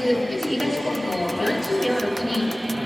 1着、富士東高校40秒62、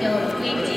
高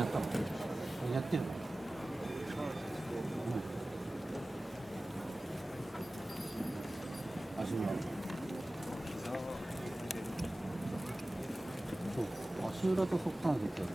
やったの？やってんの？足裏足裏と側関節やっ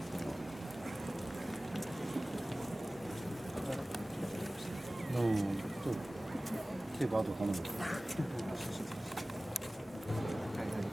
たらうんちょっと手バー。ド頼む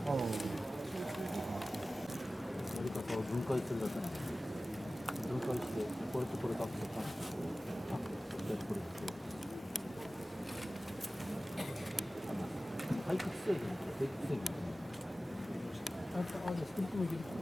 ああやり方分解するだけなんです分解してこれとこれと速乾してあでこれと排屈制限と定期制限あ、あ、じゃあ、スクリプトもいけるかな。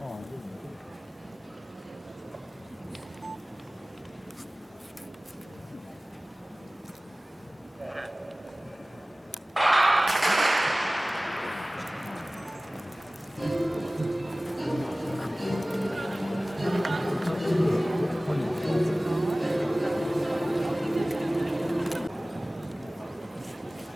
ああ、でも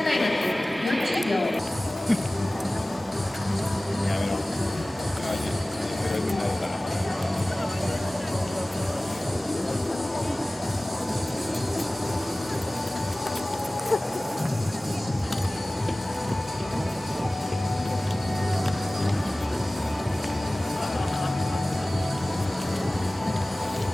志願館大学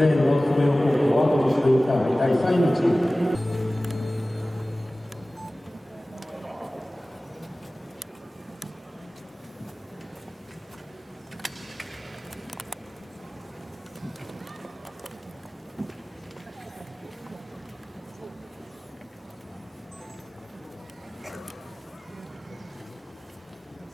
5レーンの東洋高校は今年のインターハイ第3のチーム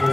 で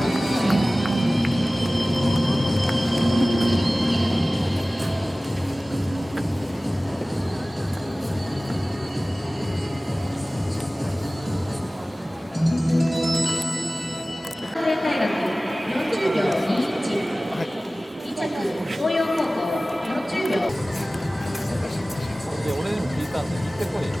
俺にも聞いたんで行ってこいそ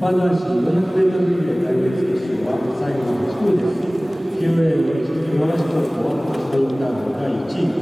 般男子 400m リレー対決決勝は最後の8組です。9レーンの山梨高校は初のインターハイ第1位、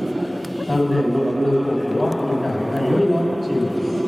3レーンの洛南高校はインターハイ第4位のチームです。